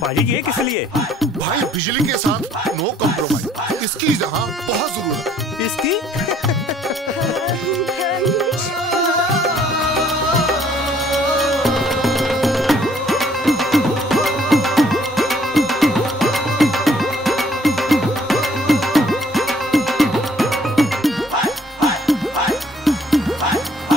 बाजी ये किस लिए? भाई बिजली के साथ नो कॉम्प्रोमाइज इसकी जहाँ बहुत ज़रूरत है। इसकी?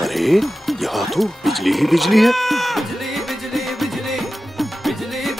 अरे यहाँ तो बिजली ही बिजली है।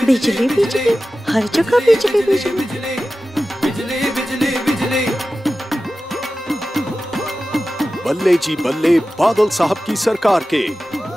बिजली बिजली। हर जगह बिजली बिजली। बल्ले जी बल्ले बादल साहब की सरकार के,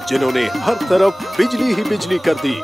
जिन्होंने हर तरफ़ बिजली ही बिजली कर दी।